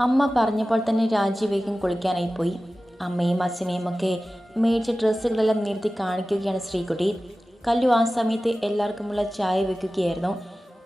അമ്മ പറഞ്ഞപ്പോൾ തന്നെ രാജീവേഗം കുളിക്കാനായി പോയി. അമ്മയും അച്ഛനെയും ഒക്കെ മേടിച്ച ഡ്രസ്സുകളെല്ലാം നിർത്തി കാണിക്കുകയാണ് ശ്രീകുട്ടി. കല്ലു ആ സമയത്ത് എല്ലാവർക്കുമുള്ള ചായ വെക്കുകയായിരുന്നു.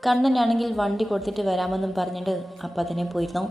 കണ്ണനാണെങ്കിൽ വണ്ടി കൊടുത്തിട്ട് വരാമെന്നും പറഞ്ഞിട്ട് അപ്പം തന്നെ പോയിരുന്നു.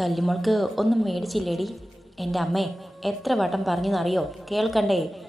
കല്ലുമോൾക്ക് ഒന്നും മേടിച്ചില്ലേടി? എന്റെ അമ്മേ എത്ര വട്ടം പറഞ്ഞെന്നറിയോ? കേൾക്കണ്ടേ?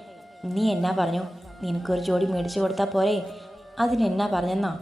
നീ എന്നാ പറഞ്ഞു? നിനക്കൊരു ജോഡി മേടിച്ചു കൊടുത്താൽ പോരെ? അതിനെന്നാ പറഞ്ഞെന്നാ?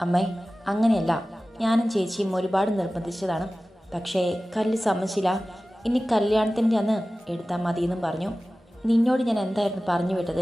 അമ്മേ അങ്ങനെയല്ല. ഞാനും ചേച്ചിയും ഒരുപാട് നിർബന്ധിച്ചതാണ്. പക്ഷേ കല്ല് സമ്മതിച്ചില്ല. ഇനി കല്യാണത്തിന്റെ അന്ന് എടുത്താൽ മതിയെന്നും പറഞ്ഞു. നിന്നോട് ഞാൻ എന്തായിരുന്നു പറഞ്ഞു വിട്ടത്?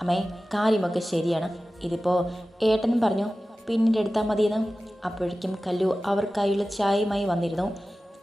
അമ്മേ കാര്യമൊക്കെ ശരിയാണ്. ഇതിപ്പോൾ ഏട്ടനും പറഞ്ഞു പിന്നീട് എടുത്താൽ മതിയെന്ന്. അപ്പോഴേക്കും കല്ലു അവർക്കായുള്ള ചായയുമായി വന്നിരുന്നു.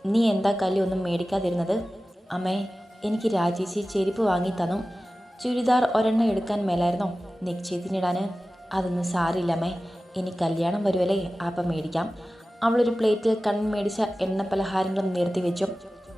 നീ എന്താ കല്ലു ഒന്നും മേടിക്കാതിരുന്നത്? അമ്മേ എനിക്ക് രാജേശി ചെരുപ്പ് വാങ്ങി തന്നു. ചുരിദാർ ഒരെണ്ണം എടുക്കാൻ മേലായിരുന്നോ? നിശ്ചയത്തിനിടാൻ അതൊന്നും സാരില്ലമ്മേ ഇനി കല്യാണം വരുമല്ലേ അപ്പം മേടിക്കാം. അവളൊരു പ്ലേറ്റിൽ കൺ മേടിച്ച എണ്ണ പലഹാരങ്ങളും നിർത്തി വെച്ചു.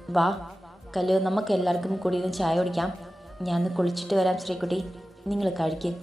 വാ കല്ല് നമുക്ക് എല്ലാവർക്കും കൂടി ഇരുന്ന് ചായ കുടിക്കാം. ഞാൻ ഒന്ന് കുളിച്ചിട്ട് വരാം ശ്രീകുട്ടി. നിങ്ങൾ കഴിക്ക്.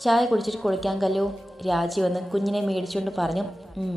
ചായ കുടിച്ചിട്ട് കുളിക്കാൻ കല്ലു. രാജി വന്ന് കുഞ്ഞിനെ മേടിച്ചുകൊണ്ട് പറഞ്ഞു.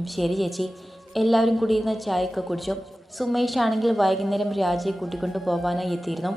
ശരി ചേച്ചി. എല്ലാവരും കൂടി ഇരുന്ന് ചായയൊക്കെ കുടിച്ചു. സുമേഷ് ആണെങ്കിൽ വൈകുന്നേരം രാജിയെ കൂട്ടിക്കൊണ്ട് പോകാനായി എത്തിയിരുന്നു.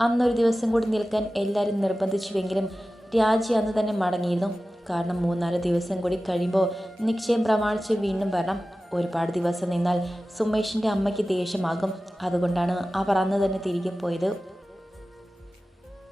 അന്നൊരു ദിവസം കൂടി നിൽക്കാൻ എല്ലാവരും നിർബന്ധിച്ചുവെങ്കിലും രാജി അന്ന് തന്നെ മടങ്ങിയിരുന്നു. കാരണം മൂന്നാൽ ദിവസം കൂടി കഴിയുമ്പോൾ നിശ്ചയം പ്രമാണിച്ച് വീണ്ടും വരണം. ഒരുപാട് ദിവസം നിന്നാൽ സുമേഷിന്റെ അമ്മയ്ക്ക് ദേഷ്യമാകും. അതുകൊണ്ടാണ് അവർ അന്ന് തന്നെ തിരികെ പോയത്.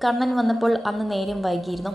കണ്ണൻ വന്നപ്പോൾ അന്ന് നേരം വൈകിയിരുന്നു.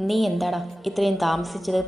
നീ എന്താടാ ഇത്രയും താമസിച്ചത്?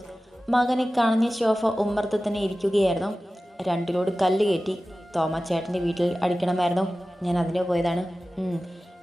മകനെ കാണഞ്ഞ ശോഭ ഉമ്മർത്ത് തന്നെ ഇരിക്കുകയായിരുന്നു. രണ്ടിലോട് കല്ല് കയറ്റി തോമ ചേട്ടന്റെ വീട്ടിൽ അടിക്കണമായിരുന്നു. ഞാൻ അതിന് പോയതാണ്.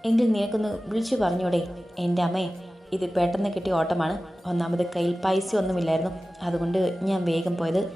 എങ്കിൽ നിനക്കൊന്ന് വിളിച്ചു പറഞ്ഞൂടെ എന്റെ അമ്മേ. ഇത് പെട്ടെന്ന് കിട്ടിയ ഓട്ടമാണ്. ഒന്നാമത് കയ്യിൽ പൈസ ഒന്നുമില്ലായിരുന്നു. അതുകൊണ്ട് ഞാൻ വേഗം പോയത്.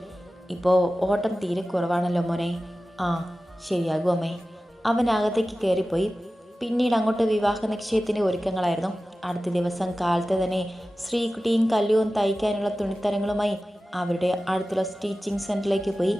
ഇപ്പോൾ ഓട്ടം തീരെ കുറവാണല്ലോ മോനെ. ആ ശരിയാകും അമ്മേ. അവൻ അകത്തേക്ക് കയറിപ്പോയി. പിന്നീട് അങ്ങോട്ട് വിവാഹ നിശ്ചയത്തിന്റെ ഒരുക്കങ്ങളായിരുന്നു. അടുത്ത ദിവസം കാലത്ത് തന്നെ ശ്രീകുട്ടിയും കല്ലുവും തയ്ക്കാനുള്ള തുണിത്തരങ്ങളുമായി അവരുടെ അടുത്തുള്ള സ്റ്റിച്ചിങ് സെന്ററിലേക്ക് പോയി.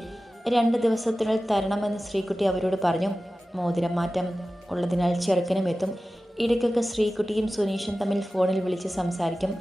രണ്ട് ദിവസത്തിനുള്ളിൽ തരണമെന്ന് ശ്രീകുട്ടി അവരോട് പറഞ്ഞു. മോതിരം മാറ്റം ഉള്ളതിനാൽ ചെറുക്കനും എത്തും. ഇടയ്ക്കൊക്കെ ശ്രീകുട്ടിയും സുനീഷും തമ്മിൽ ഫോണിൽ വിളിച്ച് സംസാരിക്കും.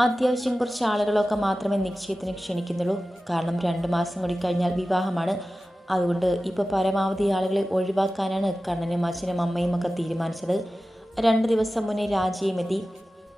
അത്യാവശ്യം കുറച്ച് ആളുകളൊക്കെ മാത്രമേ നിശ്ചയത്തിന് ക്ഷണിക്കുന്നുള്ളൂ. കാരണം രണ്ട് മാസം കൂടി കഴിഞ്ഞാൽ വിവാഹമാണ്. അതുകൊണ്ട് ഇപ്പോൾ പരമാവധി ആളുകളെ ഒഴിവാക്കാനാണ് കണ്ണനും അച്ഛനും അമ്മയും ഒക്കെ തീരുമാനിച്ചത്. രണ്ട് ദിവസം മുന്നേ രാജിയും എത്തി.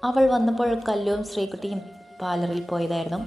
അവൾ വന്നപ്പോൾ കല്ലുവും ശ്രീകുട്ടിയും പാർലറിൽ പോയതായിരുന്നു.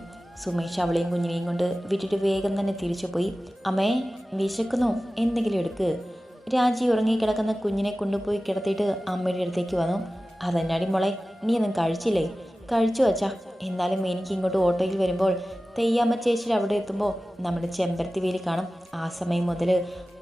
സുമേഷ് അവളെയും കുഞ്ഞിനെയും കൊണ്ട് വിട്ടിട്ട് വേഗം തന്നെ തിരിച്ചു പോയി അമ്മേ വിശക്കുന്നു. എന്തെങ്കിലും എടുക്ക്. രാജി ഉറങ്ങിക്കിടക്കുന്ന കുഞ്ഞിനെ കൊണ്ടുപോയി കിടത്തിയിട്ട് അമ്മയുടെ അടുത്തേക്ക് വന്നു. അതെന്നാടി മോളെ നീ ഒന്നും കഴിച്ചില്ലേ? കഴിച്ചു വച്ചാ എന്നാലും എനിക്ക് ഇങ്ങോട്ട് ഓട്ടോയിൽ വരുമ്പോൾ തെയ്യാമ്മ ചേച്ചി അവിടെ എത്തുമ്പോൾ നമ്മുടെ ചെമ്പരത്തി വേലി കാണും. ആ സമയം മുതൽ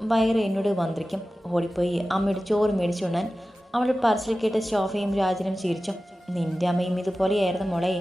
വയറ് എന്നോട് മന്ത്രിക്കും. ഓടിപ്പോയി അമ്മയുടെ ചോറ് മേടിച്ചുണ്ണാൻ അവൾ പറച്ചിൽ കേട്ട് ശോഭയും രാജനും ചിരിച്ചു. നിന്റെ അമ്മയും ഇതുപോലെയായിരുന്നു മോളെ.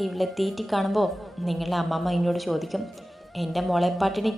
ഇവളെ തീറ്റി കാണുമ്പോൾ നിങ്ങളുടെ അമ്മമ്മ എന്നോട് ചോദിക്കും. എന്റെ മോളെ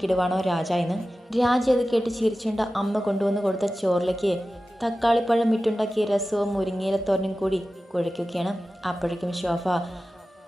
കിടുവാണോ രാജ എന്ന് രാജ അത് കേട്ട് ചിരിച്ചുകൊണ്ട് അമ്മ കൊണ്ടുവന്ന് കൊടുത്ത ചോറിലേക്ക് തക്കാളിപ്പഴം ഇട്ടുണ്ടാക്കിയ രസവും മുരിങ്ങയിലത്തോരനും കൂടി കുഴയ്ക്കുകയാണ്. അപ്പോഴേക്കും ശോഭ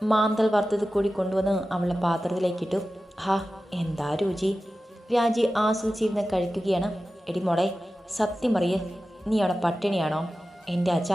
മാന്തൽ വറുത്തത് കൂടി കൊണ്ടുവന്ന് അവളുടെ പാത്രത്തിലേക്ക് ഇട്ടു. ഹാ എന്താ രുചി? രാജി ആസ്വദിച്ചിരുന്ന് കഴിക്കുകയാണ്. എടി മോളെ സത്യം അറിയ നീ അവിടെ പട്ടിണിയാണോ? എന്റെ അച്ഛ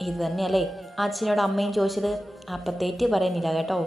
ഇത് തന്നെയല്ലേ അച്ഛനോട് അമ്മയും ചോദിച്ചത്. അപ്പം തെറ്റ് പറയുന്നില്ല കേട്ടോ.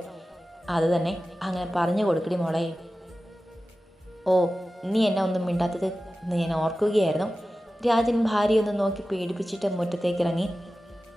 അത് തന്നെ അങ്ങനെ പറഞ്ഞു കൊടുക്കടി മോളെ. ഓ നീ എന്നെ ഒന്നും മിണ്ടാത്തത് എന്ന് ഞാൻ ഓർക്കുകയായിരുന്നു. രാജൻ ഭാര്യയൊന്ന് നോക്കി പേടിപ്പിച്ചിട്ട് മുറ്റത്തേക്ക് ഇറങ്ങി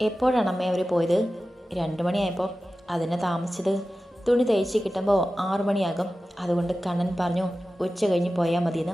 എപ്പോഴാണ് അമ്മ അവർ പോയത്? രണ്ട് മണിയായപ്പോൾ അതിനെ താമസിച്ചത്? തുണി തയ്ച്ച് കിട്ടുമ്പോൾ ആറു മണിയാകും. അതുകൊണ്ട് കണ്ണൻ പറഞ്ഞു ഉച്ച കഴിഞ്ഞ് പോയാൽ മതിയെന്ന്.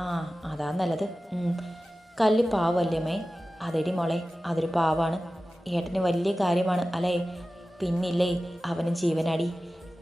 ആ അതാ നല്ലത്. കല്ല് പാവല്ലേ അമ്മേ? അതെടി മോളെ അതൊരു പാവാണ്. ഏട്ടന് വലിയ കാര്യമാണ് അല്ലേ? പിന്നില്ലേ അവന് ജീവനാടി.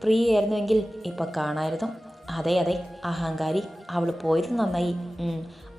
പ്രിയായിരുന്നുവെങ്കിൽ ഇപ്പം കാണായിരുന്നു. അതെ അതെ അഹങ്കാരി. അവൾ പോയത് നന്നായി.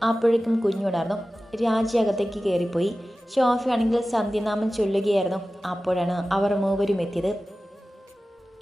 അപ്പോഴേക്കും കുഞ്ഞുണ്ടായിരുന്നു. രാജി അകത്തേക്ക് കയറിപ്പോയി. ഷോഫിയാണെങ്കിൽ സന്ധ്യനാമം ചൊല്ലുകയായിരുന്നു. അപ്പോഴാണ് അവർ മൂവരും എത്തിയത്.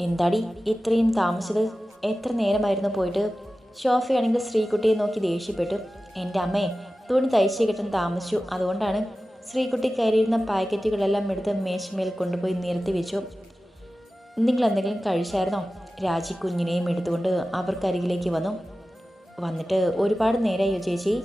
എന്താടി ഇത്രയും താമസിച്ചത്? എത്ര നേരമായിരുന്നു പോയിട്ട്? ഷോഫിയാണെങ്കിൽ ശ്രീകുട്ടിയെ നോക്കി ദേഷ്യപ്പെട്ടു. എന്റെ അമ്മേ തുണി തയ്ച്ചു കിട്ടാൻ താമസിച്ചു. അതുകൊണ്ടാണ് ശ്രീകുട്ടി കയറിയിരുന്ന പാക്കറ്റുകളെല്ലാം എടുത്ത് മേശമേൽ കൊണ്ടുപോയി നിരത്തി വെച്ചു. നിങ്ങൾ എന്തെങ്കിലും കഴിച്ചായിരുന്നോ? രാജി കുഞ്ഞിനെയും എടുത്തുകൊണ്ട് അവർക്കരികിലേക്ക് വന്നു. വന്നിട്ട് ഒരുപാട് നേരമായോ ചേച്ചി?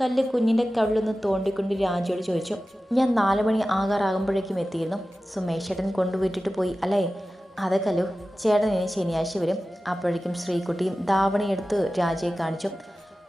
കല്ല് കുഞ്ഞിന്റെ കള്ളൊന്ന് തോണ്ടിക്കൊണ്ട് രാജിയോട് ചോദിച്ചു. ഞാൻ നാല് മണി ആകാറാകുമ്പോഴേക്കും എത്തിയിരുന്നു. സുമേഷേട്ടൻ കൊണ്ടുപോയിട്ടിട്ട് പോയി അല്ലേ? അതെ കല്ലു. ചേട്ടൻ ഇനി ശനിയാഴ്ച വരും. അപ്പോഴേക്കും ശ്രീകുട്ടിയും ധാവണിയെടുത്ത് രാജയെ കാണിച്ചു.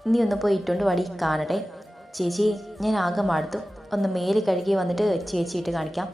നീ ഒന്ന് പോയി ഇട്ടുകൊണ്ട് വടി കാണട്ടെ. ചേച്ചി ഞാൻ ആകെ മടുത്തു. ഒന്ന് മേൽ കഴുകി വന്നിട്ട് ചേച്ചി ഇട്ട് കാണിക്കാം.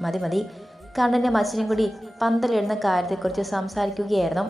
മതി മതി. കണ്ണന്റെ മച്ചനും കൂടി പന്തലിടുന്ന കാര്യത്തെക്കുറിച്ച് സംസാരിക്കുകയായിരുന്നു.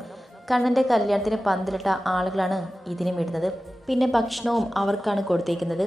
കണ്ണന്റെ കല്യാണത്തിന് പന്തലിട്ട ആളുകളാണ് ഇതിനും ഇടുന്നത്. പിന്നെ ഭക്ഷണവും അവർക്കാണ് കൊടുത്തേക്കുന്നത്.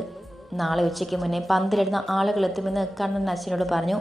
നാളെ ഉച്ചയ്ക്ക് മുന്നേ പന്തലിടുന്ന ആളുകൾ എത്തുമെന്ന് കണ്ണൻ അച്ഛനോട് പറഞ്ഞു.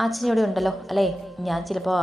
അച്ഛനിവിടെ ഉണ്ടല്ലോ അല്ലേ? ഞാൻ ചിലപ്പോൾ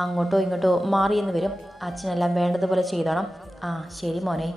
അങ്ങോട്ടോ ഇങ്ങോട്ടോ മാറിയെന്ന് വരും. അച്ഛനെല്ലാം വേണ്ടതുപോലെ ചെയ്തോണം. ആ ശരി മോനെ.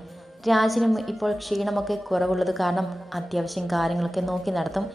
രാജനും ഇപ്പോൾ ക്ഷീണമൊക്കെ കുറവുള്ളത് കാരണം അത്യാവശ്യം കാര്യങ്ങളൊക്കെ നോക്കി നടത്തും.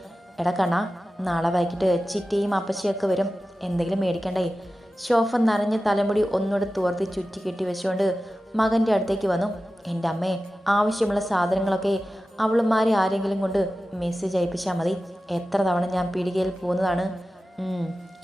എടാ നാളെ വൈകിട്ട് ചിറ്റയും അപ്പച്ചിയൊക്കെ വരും. എന്തെങ്കിലും മേടിക്കണ്ടേ? ശോഫ നനഞ്ഞ തലമുടി ഒന്നുകൂടെ തുവർത്തി ചുറ്റി കെട്ടി വെച്ചുകൊണ്ട് മകന്റെ അടുത്തേക്ക് വന്നു. എന്റെ അമ്മേ ആവശ്യമുള്ള സാധനങ്ങളൊക്കെ അവളുമാരെ ആരെങ്കിലും കൊണ്ട് മെസ്സേജ് അയപ്പിച്ചാൽ മതി. എത്ര തവണ ഞാൻ പീടികയിൽ പോകുന്നതാണ്?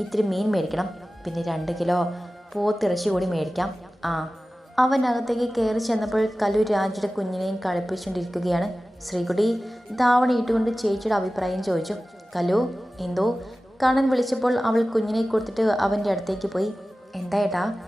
ഇത്തിരി മീൻ മേടിക്കണം. പിന്നെ രണ്ട് കിലോ പോത്തിറച്ചി കൂടി മേടിക്കാം. ആ. അവൻ അകത്തേക്ക് കയറി ചെന്നപ്പോൾ കലു രാജിയുടെ കുഞ്ഞിനെയും കളിപ്പിച്ചുകൊണ്ടിരിക്കുകയാണ്. ശ്രീകുട്ടി ധാവണ ഇട്ടുകൊണ്ട് ചേച്ചിയുടെ അഭിപ്രായം ചോദിച്ചു. കലു എന്തോ? കണ്ണൻ വിളിച്ചപ്പോൾ അവൾ കുഞ്ഞിനെ കൊടുത്തിട്ട് അവന്റെ അടുത്തേക്ക് പോയി. എന്താ ഏട്ടാ?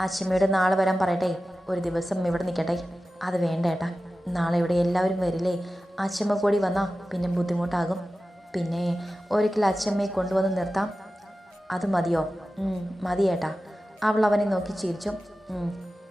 അച്ഛമ്മയോട് നാളെ വരാൻ പറയട്ടെ. ഒരു ദിവസം ഇവിടെ നിൽക്കട്ടെ. അത് വേണ്ട ഏട്ടാ. നാളെ ഇവിടെ എല്ലാവരും വരില്ലേ. അച്ഛമ്മ കൂടി വന്നാൽ പിന്നെ ബുദ്ധിമുട്ടാകും. പിന്നെ ഒരിക്കൽ അച്ഛമ്മയെ കൊണ്ടുവന്ന് നിർത്താം. അത് മതിയോ? മതി ഏട്ടാ. അവൾ അവനെ നോക്കി ചിരിച്ചു.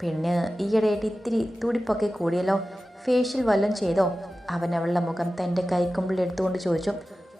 പിന്നെ പിന്നെ ഈയിടെയായിട്ട് ഇത്തിരി തുടിപ്പൊക്കെ കൂടിയല്ലോ. ഫേഷ്യൽ വല്ലതും ചെയ്തോ? അവൻ അവളുടെ മുഖം തന്റെ കൈക്കുമ്പിൾ എടുത്തുകൊണ്ട് ചോദിച്ചു.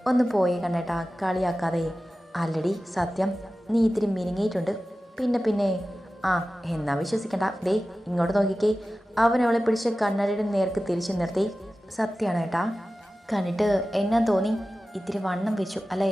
ഒന്ന് പോയി കണ്ണേട്ടാ കളിയാക്കാതെ. ആൽറെഡി സത്യം നീ ഇത്തിരി മിനുങ്ങിയിട്ടുണ്ട്. പിന്നെ പിന്നെ. ആ എന്നാ വിശ്വസിക്കണ്ട. ദേ ഇങ്ങോട്ട് നോക്കിക്കേ. അവൻ അവളെ പിടിച്ച് കണ്ണടയുടെ നേർക്ക് തിരിച്ചു നിർത്തി. സത്യമാണ് ഏട്ടാ. കണ്ടിട്ട് എന്നാ തോന്നി? ഇത്തിരി വണ്ണം വെച്ചു അല്ലേ?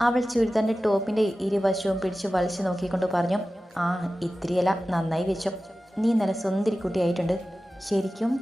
അവൾ ചുരിദാറിന്റെ ടോപ്പിന്റെ ഇരുവശവും പിടിച്ച് വലിച്ചു നോക്കിക്കൊണ്ട് പറഞ്ഞു ആ ഇത്തിരിയല്ല നന്നായി വെച്ചു. നീ നല്ല സുന്ദരി കുട്ടിയായിട്ടുണ്ട് ശരിക്കും.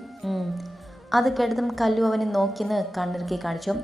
അത് കേട്ടതും കല്ലു അവനെ നോക്കിയെന്ന് കണ്ണിറുക്കി കാണിച്ചു.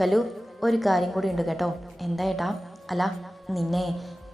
കല്ലു ഒരു കാര്യം കൂടി ഉണ്ട് കേട്ടോ. എന്താ ഏട്ടാ? അല്ല നിന്നെ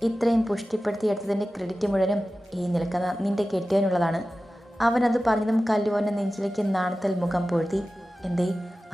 ഇത്രയും പുഷ്ടിപ്പെടുത്തിയെടുത്തതിന്റെ ക്രെഡിറ്റ് മുഴുവനും ഈ നിൽക്കുന്ന നിന്റെ കെട്ടിയവനുള്ളതാണ്. അവനത് പറഞ്ഞതും കല്ലു അവന്റെ നെഞ്ചിലേക്ക് നാണത്തിൽ മുഖം പൊഴുത്തി എന്തേ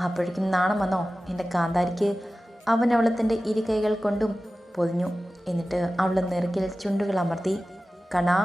അപ്പോഴേക്കും നാണം വന്നോ? എന്റെ കാന്താരിക്ക് അവൻ അവളെ തന്റെ ഇരു കൈകൾ കൊണ്ടും പൊതിഞ്ഞു. എന്നിട്ട് അവളെ നെറുക്കിൽ ചുണ്ടുകൾ അമർത്തി കണാ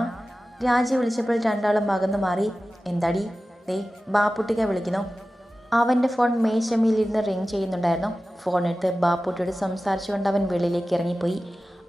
രാജി വിളിച്ചപ്പോൾ രണ്ടാളും അകന്നു മാറി. എന്താടി? ദേ ബാപ്പുട്ടിക്ക വിളിക്കുന്നു. അവന്റെ ഫോൺ മേശമയിലിരുന്ന് റിങ് ചെയ്യുന്നുണ്ടായിരുന്നു. ഫോൺ എടുത്ത് ബാപ്പുട്ടിയോട് സംസാരിച്ചുകൊണ്ട് അവൻ വെളിയിലേക്ക് ഇറങ്ങിപ്പോയി.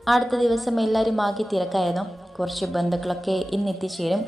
അടുത്ത ദിവസം എല്ലാവരും ആകെ തിരക്കായിരുന്നു. കുറച്ച് ബന്ധുക്കളൊക്കെ ഇന്ന് എത്തിച്ചേരും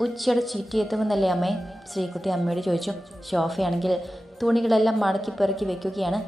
ഉച്ചയുടെ ചീറ്റി എത്തുമെന്നല്ലേ അമ്മേ? ശ്രീകുട്ടി അമ്മയോട് ചോദിച്ചു. ഷോഫയാണെങ്കിൽ തുണികളെല്ലാം മടക്കി പെറുക്കി വെക്കുകയാണ്.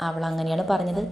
അവൾ അങ്ങനെയാണ് പറഞ്ഞത്.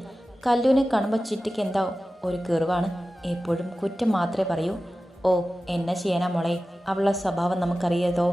കല്ലുവിനെ കാണുമ്പോൾ ചിറ്റിക്ക് എന്താ ഒരു കീറുവാണ് എപ്പോഴും കുറ്റം മാത്രമേ പറയൂ. ഓ എന്നാ ചെയ്യാനാ മോളെ? അവളുടെ സ്വഭാവം നമുക്കറിയാതോ?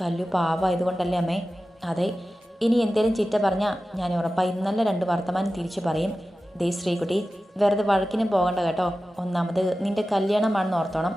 കല്ലു പാവായതുകൊണ്ടല്ലേ അമ്മേ? അതെ ഇനി എന്തേലും ചിറ്റ പറഞ്ഞാൽ ഞാൻ ഉറപ്പായി നല്ല രണ്ട് വർത്തമാനം തിരിച്ചു പറയും. ദേ ശ്രീകുട്ടി വെറുതെ വഴക്കിനും പോകണ്ട കേട്ടോ. ഒന്നാമത് നിന്റെ കല്യാണമാണെന്ന് ഓർത്തോണം.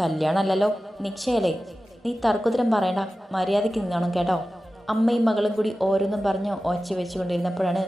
കല്യാണമല്ലല്ലോ നിക്ഷയല്ലേ നീ തർക്കുത്തരം പറയണ്ട മര്യാദയ്ക്ക് നിന്നോണം കേട്ടോ. അമ്മയും മകളും കൂടി ഓരോന്നും പറഞ്ഞ് ഒച്ച വെച്ചുകൊണ്ടിരുന്നപ്പോഴാണ്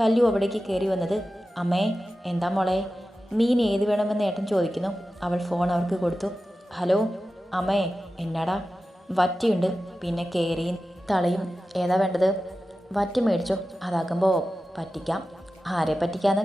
കല്ലു അവിടേക്ക് കയറി വന്നത്. അമ്മേ എന്താ മോളെ? മീൻ ഏത് വേണമെന്ന് ഏട്ടൻ ചോദിക്കുന്നു. അവൾ ഫോൺ അവർക്ക് കൊടുത്തു. ഹലോ അമ്മേ എന്നാടാ? വറ്റിയുണ്ട്. പിന്നെ കേരിയും തളയും. ഏതാ വേണ്ടത്? വറ്റി മേടിച്ചോ. അതാകുമ്പോൾ പറ്റിക്കാം. ആരെ പറ്റിക്കാന്ന്?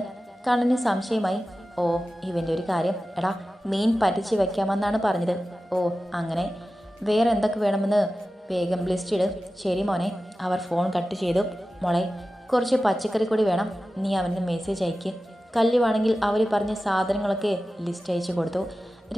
കണ്ണന് സംശയമായി. ഓ ഇവന്റെ ഒരു കാര്യം. എടാ മീൻ പറ്റിച്ച് വെക്കാമെന്നാണ് പറഞ്ഞത്. ഓ അങ്ങനെ. വേറെ എന്തൊക്കെ വേണമെന്ന് വേഗം ലിസ്റ്റ് ഇട്. ശരി മോനെ അവർ ഫോൺ കട്ട് ചെയ്തു. മോളെ കുറച്ച് പച്ചക്കറി കൂടി വേണം. നീ അവന് മെസ്സേജ് അയക്ക്. കല്ലുവാണെങ്കിൽ അവർ പറഞ്ഞ സാധനങ്ങളൊക്കെ ലിസ്റ്റ് അയച്ചു കൊടുത്തു.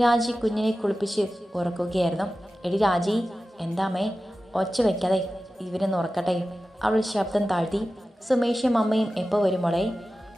രാജി കുഞ്ഞിനെ കുളിപ്പിച്ച് ഉറക്കുകയായിരുന്നു. എടി രാജി എന്താമേ ഒച്ച വെക്കാതെ ഇവരെ ഉറക്കട്ടെ. അവൾ ശബ്ദം താഴ്ത്തി സുമേഷും അമ്മയും എപ്പോൾ വരും മോളെ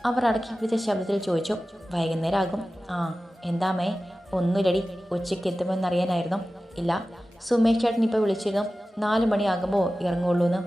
അവർ അടക്കി പിടിച്ച ശബ്ദത്തിൽ ചോദിച്ചു വൈകുന്നേരം ആകും ആ എന്താമേ ഒന്നുമില്ലടി ഉച്ചയ്ക്ക് എത്തുമെന്നറിയാനായിരുന്നു. ഇല്ല സുമേഷ് ചേട്ടൻ ഇപ്പോൾ വിളിച്ചിരുന്നു. നാല് മണിയാകുമ്പോൾ ഇറങ്ങുള്ളൂ എന്ന്.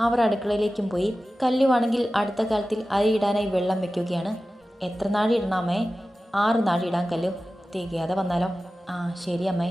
അവർ അടുക്കളയിലേക്കും പോയി കല്ലുവാണെങ്കിൽ അടുത്ത കാലത്തിൽ അരിയിടാനായി വെള്ളം വെക്കുകയാണ്. എത്ര നാഴി ഇടണമേ ആറ് നാഴി ഇടാൻ കല്ലു. തികയാതെ വന്നാലോ? ആ ശരി അമ്മേ.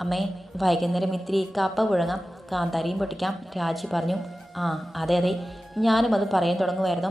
അമ്മേ വൈകുന്നേരം ഇത്തിരി കപ്പ പുഴങ്ങാം. കാന്താരിയും പൊട്ടിക്കാം. രാജി പറഞ്ഞു. ആ അതെ അതെ. ഞാനും അത് പറയാൻ തുടങ്ങുമായിരുന്നു.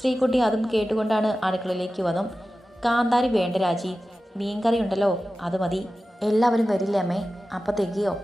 ശ്രീകുട്ടി അതും കേട്ടുകൊണ്ടാണ് അടുക്കളയിലേക്ക് വന്നു കാന്താരി വേണ്ട രാജി. മീൻകറി ഉണ്ടല്ലോ അത് മതി. എല്ലാവരും വരില്ലേ അമ്മേ? അപ്പം തികയോ?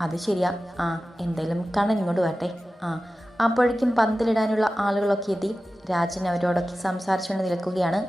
അത് ശരിയാ. ആ എന്തായാലും കണ്ണൻ ഇങ്ങോട്ട് വരട്ടെ. ആ അപ്പോഴേക്കും പന്തലിടാനുള്ള ആളുകളൊക്കെ എത്തി. രാജൻ അവരോടൊക്കെ സംസാരിച്ചുകൊണ്ട് നിൽക്കുകയാണ്.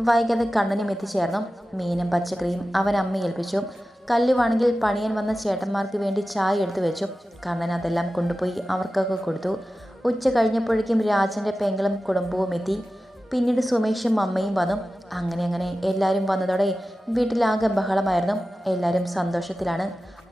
വൈകാതെ കണ്ണനും എത്തിച്ചേർന്നു. മീനും പച്ചക്കറിയും അവൻ അമ്മ ഏൽപ്പിച്ചു. കല്ലുവാണെങ്കിൽ പണിയാൻ വന്ന ചേട്ടന്മാർക്ക് വേണ്ടി ചായ എടുത്തു വെച്ചു. കണ്ണൻ അതെല്ലാം കൊണ്ടുപോയി അവർക്കൊക്കെ കൊടുത്തു. ഉച്ച കഴിഞ്ഞപ്പോഴേക്കും രാജന്റെ പെങ്ങളും കുടുംബവും എത്തി. പിന്നീട് സുമേഷും അമ്മയും വന്നു. അങ്ങനെ അങ്ങനെ എല്ലാവരും വന്നതോടെ വീട്ടിലാകെ ബഹളമായിരുന്നു. എല്ലാവരും സന്തോഷത്തിലാണ്.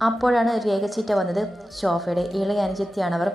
അപ്പോഴാണ് രേഖചീറ്റ വന്നത്. ഷോഫയുടെ ഇളയ അനുജത്തിയാണവർ.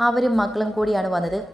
അവരും മക്കളും കൂടിയാണ് വന്നത്.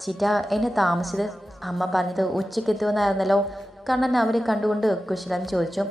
ചിറ്റ എന്നെ താമസിച്ചത്. അമ്മ പറഞ്ഞത് ഉച്ചയ്ക്ക് എത്തുമെന്നായിരുന്നല്ലോ. കണ്ണൻ അവരെ കണ്ടുകൊണ്ട് കുശലം ചോദിച്ചു.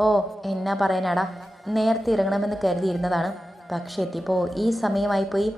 ഓ എന്നാ പറയാനാടാ. നേരത്തെ ഇറങ്ങണമെന്ന് കരുതിയിരുന്നതാണ്. പക്ഷേ എത്തിയപ്പോൾ ഈ സമയമായിപ്പോയി.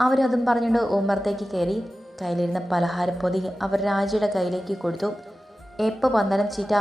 അവരതും പറഞ്ഞുകൊണ്ട് ഉമ്മറത്തേക്ക് കയറി. കയ്യിലിരുന്ന പലഹാരപ്പൊതി അവർ രാജയുടെ കയ്യിലേക്ക് കൊടുത്തു. എപ്പോൾ വന്നാലും ചീറ്റ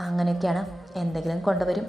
അങ്ങനെയൊക്കെയാണ് എന്തെങ്കിലും കൊണ്ടുവരും.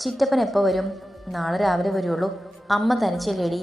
ചിറ്റപ്പൻ എപ്പോൾ വരും? നാളെ രാവിലെ വരുള്ളൂ. അമ്മ തനിച്ചില്ലേടി.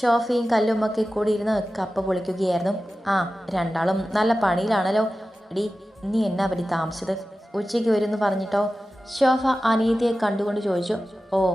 ഷോഫിയും കല്ലുമൊക്കെ കൂടി ഇരുന്ന് കപ്പ പൊളിക്കുകയായിരുന്നു. ആ രണ്ടാളും നല്ല പണിയിലാണല്ലോ. എടി നീ എന്നാ പറ്റി താമസിച്ചത്? ഉച്ചയ്ക്ക് വരുമെന്ന് പറഞ്ഞിട്ടോ? ഷോഫ അനീതിയെ കണ്ടുകൊണ്ട് ചോദിച്ചു ഓ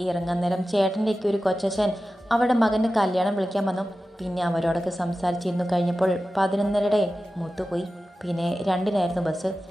ഇറങ്ങുന്നേരം ചേട്ടന്റെയൊക്കെ ഒരു കൊച്ചച്ഛൻ അവരുടെ മകന്റെ കല്യാണം വിളിക്കാൻ വന്നു. പിന്നെ അവരോടൊക്കെ സംസാരിച്ചിരുന്നു കഴിഞ്ഞപ്പോൾ പതിനൊന്നരയുടെ മുത്തുപോയി. പിന്നെ രണ്ടിനായിരുന്നു ബസ്.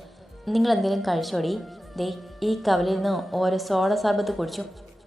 നിങ്ങൾ എന്തെങ്കിലും കഴിച്ചോടി? ദേ ഈ കവലിൽ നിന്ന് ഓരോ സോഡ സർബത്ത് കുടിച്ചു.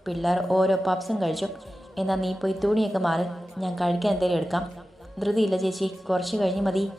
പിള്ളേർ ഓരോ പപ്സും കഴിച്ചു. എന്നാൽ നീ പോയി തുണിയൊക്കെ മാറി. ഞാൻ കഴിക്കാൻ എന്തെങ്കിലും എടുക്കാം. ധൃതിയില്ല ചേച്ചി കുറച്ച് കഴിഞ്ഞ് മതി.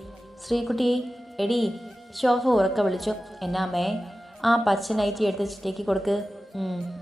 ശ്രീകുട്ടി എടി ശോഭ ഉറക്ക വിളിച്ചു. എന്നാ അമ്മേ ആ പച്ച നൈറ്റി എടുത്ത് ചിറ്റേക്ക് കൊടുക്ക്.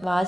വാ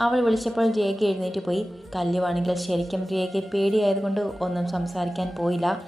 അവൾ വിളിച്ചപ്പോൾ രേഖ എഴുന്നേറ്റ് പോയി. കല്യുവാണെങ്കിൽ ശരിക്കും രേഖ പേടിയായതുകൊണ്ട് ഒന്നും സംസാരിക്കാൻ പോയില്ല.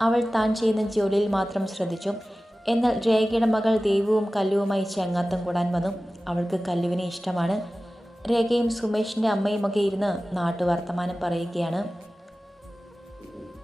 അവൾ താൻ ചെയ്യുന്ന ജോലിയിൽ മാത്രം ശ്രദ്ധിച്ചു. എന്നാൽ രേഖയുടെ മകൾ ദൈവവും കല്ലുവുമായി ചങ്ങാത്തം കൂടാൻ വന്നു. അവൾക്ക് കല്ലുവിനെ ഇഷ്ടമാണ്. രേഖയും സുമേഷിന്റെ അമ്മയുമൊക്കെ ഇരുന്ന് നാട്ടുവർത്തമാനം പറയുകയാണ്.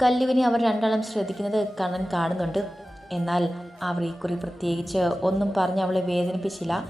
കല്ലുവിനെ അവർ രണ്ടാളും ശ്രദ്ധിക്കുന്നത് കണ്ണൻ കാണുന്നുണ്ട്. എന്നാൽ അവർ ഇക്കുറി പ്രത്യേകിച്ച് ഒന്നും പറഞ്ഞ് അവളെ വേദനിപ്പിച്ചില്ല.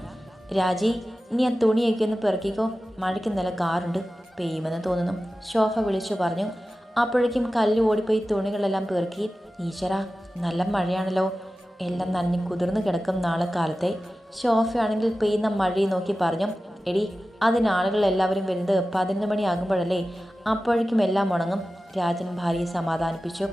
രാജി നീ ആ തുണിയൊക്കെ ഒന്ന് പെറുക്കിക്കോ. മഴയ്ക്ക് നല്ല കാറുണ്ട് പെയ്യുമെന്ന് തോന്നുന്നു. ശോഭ വിളിച്ചു പറഞ്ഞു. അപ്പോഴേക്കും കല്ല് ഓടിപ്പോയി തുണികളെല്ലാം പെറുക്കി. ഈശ്വര നല്ല മഴയാണല്ലോ. എല്ലാം നനഞ്ഞ് കുതിർന്നു കിടക്കും നാളെ കാലത്തെ. ശോഭയാണെങ്കിൽ പെയ്യുന്ന മഴയെ നോക്കി പറഞ്ഞു. എടി അതിന് ആളുകൾ എല്ലാവരും വരുന്നത് പതിനൊന്ന് മണിയാകുമ്പോഴല്ലേ? അപ്പോഴേക്കും എല്ലാം ഉണങ്ങും. രാജൻ ഭാര്യയെ സമാധാനിപ്പിച്ചു.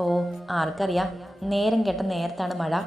ഓ ആർക്കറിയാം. നേരം കേട്ട നേരത്താണ് മഴ.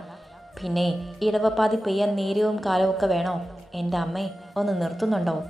പിന്നെ ഇടവപ്പാതി പെയ്യാൻ നേരവും കാലവും ഒക്കെ വേണോ? എന്റെ അമ്മേ ഒന്ന് നിർത്തുന്നുണ്ടോ?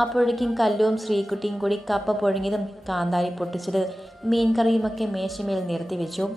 അപ്പോഴേക്കും കല്ലുവും ശ്രീകുട്ടിയും കൂടി കപ്പ പൊഴുങ്ങിയതും കാന്താരി പൊട്ടിച്ചത് മീൻകറിയുമൊക്കെ മേശമേൽ നിർത്തി വെച്ചു.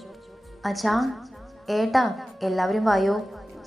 അച്ഛാ ഏട്ടാ എല്ലാവരും വായോ?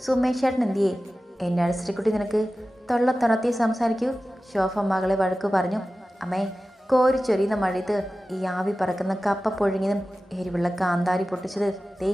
സുമേഷ് ചേട്ടൻ എന്തിയേ? എന്നാണ് ശ്രീകുട്ടി നിനക്ക് തൊള്ള സംസാരിക്കൂ. ശോഭ മകളെ വഴക്ക് പറഞ്ഞു. അമ്മേ കോരി ചൊരിയുന്ന മഴയത്ത് ഈ ആവി പറക്കുന്ന കപ്പ പൊഴുങ്ങിയതും എരിവുള്ള കാന്താരി പൊട്ടിച്ചത് ദേ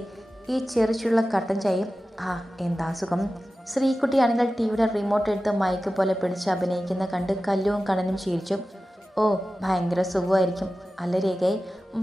ഈ ചെറിച്ചുള്ള കട്ടൻ ചായയും ആ എന്താ സുഖം. ശ്രീകുട്ടിയാണെങ്കിൽ ടിവിയുടെ റിമോട്ട് എടുത്ത് മൈക്ക് പോലെ പിടിച്ച് അഭിനയിക്കുന്ന കണ്ട് കല്ലുവും കണ്ണനും ചിരിച്ചു. ഓ ഭയങ്കര സുഖമായിരിക്കും. അല്ല രേഖയെ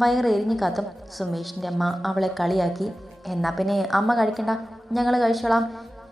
വയറെരിഞ്ഞു കാത്തും സുമേഷിന്റെ അമ്മ അവളെ കളിയാക്കി. എന്നാ പിന്നെ അമ്മ കഴിക്കണ്ട ഞങ്ങൾ കഴിച്ചോളാം.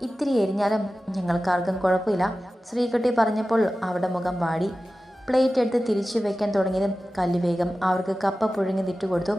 ഇത്തിരി എരിഞ്ഞാലും ഞങ്ങൾക്കാർക്കും കുഴപ്പമില്ല. ശ്രീകുട്ടി പറഞ്ഞപ്പോൾ അവിടെ മുഖം വാടി. പ്ലേറ്റ് എടുത്ത് തിരിച്ചു വെക്കാൻ തുടങ്ങിയതും കല്ല് വേഗം അവർക്ക് കപ്പ പുഴുങ്ങി തിട്ടു കൊടുത്തു.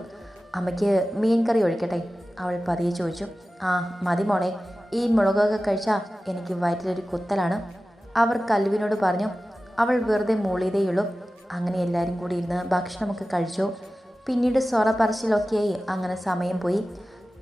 അമ്മയ്ക്ക് മീൻ കറി ഒഴിക്കട്ടെ? അവൾ പതിയെ ചോദിച്ചു. ആ മതി മോളെ. ഈ മുളകൊക്കെ കഴിച്ചാൽ എനിക്ക് വയറ്റിലൊരു കുത്തലാണ്. അവർ കല്ലുവിനോട് പറഞ്ഞു അവൾ വെറുതെ മൂളിയതേയുള്ളൂ. അങ്ങനെ എല്ലാവരും കൂടി ഇരുന്ന് ഭക്ഷണമൊക്കെ കഴിച്ചു. പിന്നീട് സൊറ പറച്ചിലൊക്കെയായി അങ്ങനെ സമയം പോയി.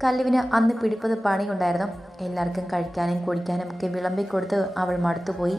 കല്ലുവിന് അന്ന് പിടിപ്പത് പണിയുണ്ടായിരുന്നു. എല്ലാവർക്കും കഴിക്കാനും കുടിക്കാനും ഒക്കെ വിളമ്പിക്കൊടുത്ത് അവൾ മടുത്തുപോയി.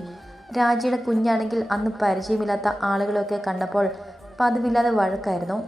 രാജിയുടെ കുഞ്ഞാണെങ്കിൽ അന്ന് പരിചയമില്ലാത്ത ആളുകളൊക്കെ കണ്ടപ്പോൾ പതിവില്ലാതെ വഴക്കായിരുന്നു.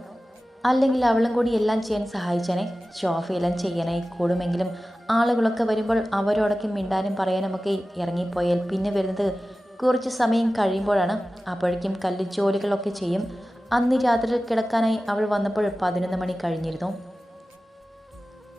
അല്ലെങ്കിൽ അവളും കൂടി എല്ലാം ചെയ്യാൻ സഹായിച്ചേനെ. ഷോഫയെല്ലാം ചെയ്യാനായി കൂടുമെങ്കിലും ആളുകളൊക്കെ വരുമ്പോൾ അവരോടൊക്കെ മിണ്ടാനും പറയാനും ഒക്കെ ഇറങ്ങിപ്പോയാൽ പിന്നെ വരുന്നത് കുറച്ച് സമയം കഴിയുമ്പോഴാണ്. അപ്പോഴേക്കും കല്ല് ജോലികളൊക്കെ ചെയ്യും. അന്ന് രാത്രി കിടക്കാനായി അവൾ വന്നപ്പോൾ പതിനൊന്ന് മണി കഴിഞ്ഞിരുന്നു.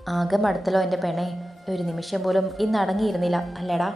ആകെ മടുത്തല്ലോ എന്റെ പെണ്ണെ. ഒരു നിമിഷം പോലും ഇന്ന് അടങ്ങിയിരുന്നില്ല അല്ലേടാ?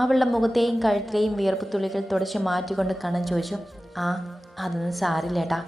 അവളുടെ മുഖത്തെയും കഴുത്തിലെയും വിയർപ്പ് തുള്ളികൾ തുടച്ച് മാറ്റിക്കൊണ്ട് കണ്ണൻ ചോദിച്ചു ആ അതൊന്നും സാരില്ലേട്ടാ.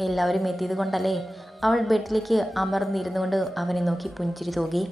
എല്ലാവരും എത്തിയത് കൊണ്ടല്ലേ? അവൾ ബെഡിലേക്ക് അമർന്നിരുന്നു കൊണ്ട് അവനെ നോക്കി പുഞ്ചിരി തൂകി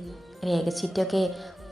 രേഖച്ചിറ്റൊക്കെ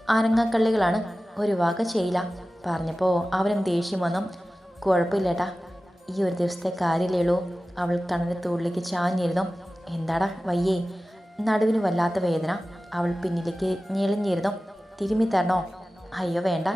അരങ്ങക്കള്ളികളാണ് ഒരു വക ചെയ്യില്ല. പറഞ്ഞപ്പോൾ അവനും ദേഷ്യം വന്നു കുഴപ്പമില്ലേട്ടാ. ഈ ഒരു ദിവസത്തെ കാര്യമല്ലേ ഉള്ളൂ. അവൾ കണ്ണന്റെ തോളിലേക്ക് ചാഞ്ഞിരുന്നു എന്താടാ വയ്യേ? നടുവിന് വല്ലാത്ത വേദന. അവൾ പിന്നിലേക്ക് ഞെളിഞ്ഞിരുന്നു തിരുമ്മി തരണോ? അയ്യോ വേണ്ട.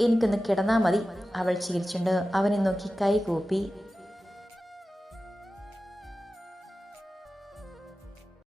എനിക്കൊന്ന് കിടന്നാൽ മതി. അവൾ ചിരിച്ചുണ്ട്. അവനെ നോക്കി കൈ കൂപ്പി